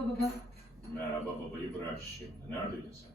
Merhaba baba. Merhaba babayı bırak şimdi. Neredeydin sen?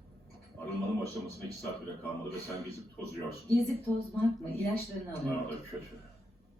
Arınmanın başlamasına iki saat bile kalmadı ve sen gezip tozuyorsun. Gezip tozmak mı? İlaçlarını alıyorum. Arada kötü.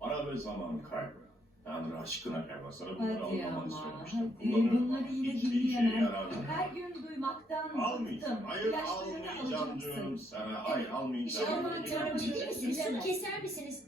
Ara ve zaman kaybı. Tanrı aşkına Eva sana bunları Hadi almamanı ama. söylemiştim. Hadi. Kullanırım. Bunları yine Hiçbir işe dinleyemem. yaramıyor. Her gün duymaktan Almayacağım. bıktım. Hayır İlaçlarını almayacağım diyorum alacaksın. sana. Hayır almayacağım. Aman Tanrım, tanrım ciddi misiniz? Şunu keser misiniz?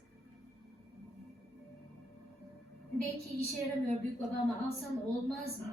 Belki işe yaramıyor büyük baba ama alsam olmaz mı?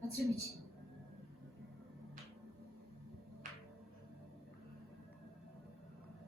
Hatırım için.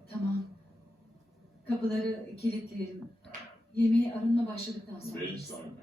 Tamam. Kapıları kilitleyelim. Yemeğe arınma başladıktan sonra. Beni sarmayın.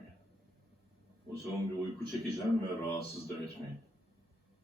Uzun bir uyku çekeceğim ve rahatsız da etmeyin.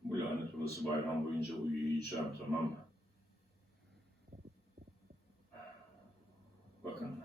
Bu lanet olası bayram boyunca uyuyacağım tamam mı? Bakın,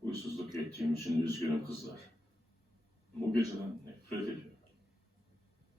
huysuzluk ettiğim için üzgünüm kızlar. Bu geceden nefret.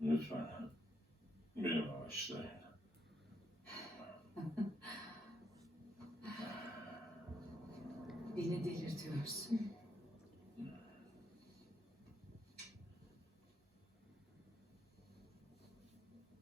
Lütfen, beni bağışlayın. Beni delirtiyorsun.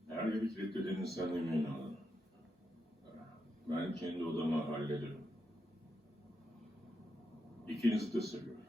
Her yeri kilitlediğinizden emin olun. Ben kendi odamı hallederim. İkinizi de seviyorum.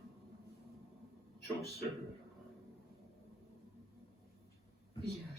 Çok seviyorum. Biliyorum.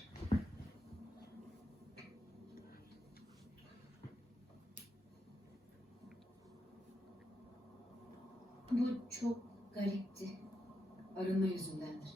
Bu çok garipti. Arınma yüzündendir.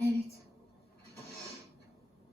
Evet.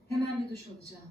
Hemen bir duş alacağım.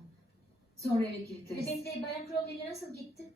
Sonra eve kilitleriz. Bebekle Bayan Crowley'le nasıl gitti?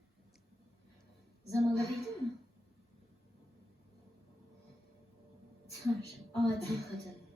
Zam alabildin mi? Tanrım, adi kadın.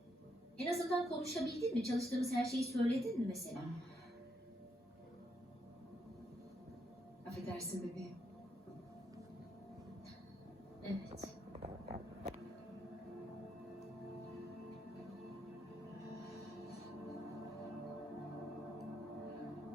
En azından konuşabildin mi? Çalıştığımız her şeyi söyledin mi mesela? Affedersin bebeğim. Evet.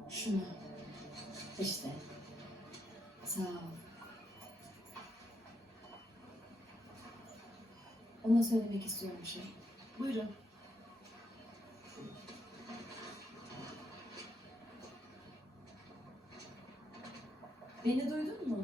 Şunu. İşte. Sağ ol. Ona söylemek istiyorum bir şey. Buyurun. Beni duydun mu?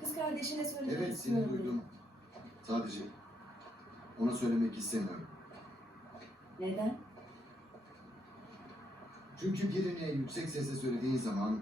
Kız kardeşine söylemek Evet seni istiyorum. duydum. Sadece ona söylemek istemiyorum. Neden? Çünkü birine yüksek sesle söylediğin zaman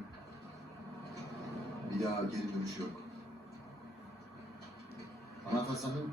bir daha geri dönüş yok. Anahtarsanın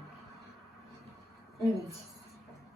Evet.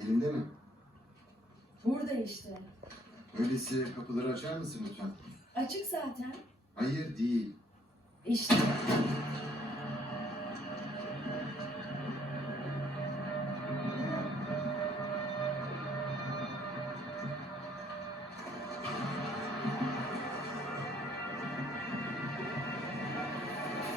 elinde mi? Burada işte. Öyleyse kapıları açar mısın lütfen? Açık zaten. Hayır değil. İşte.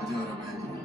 Hadi arabaya gidelim.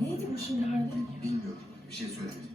Neydi bu şimdi böyle? Bilmiyorum. Bir şey söylemedim.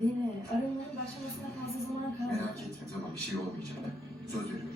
Dene. Arınmanın başlamasına fazla zaman kalmadı. Merak etme tamam bir şey olmayacak. Söz veriyorum.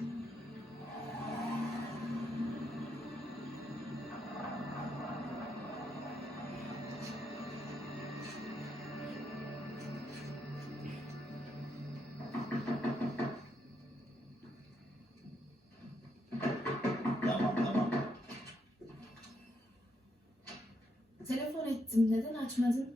Ettim. Neden açmadın?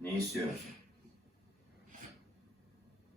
Ne istiyorsun?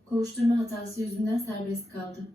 Kovuşturma hatası yüzünden serbest kaldım.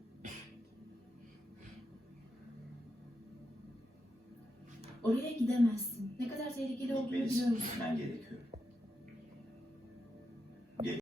Oraya gidemezsin. Ne kadar tehlikeli olduğunu Gitmelisin. biliyor musun? Gitmen gerekiyor.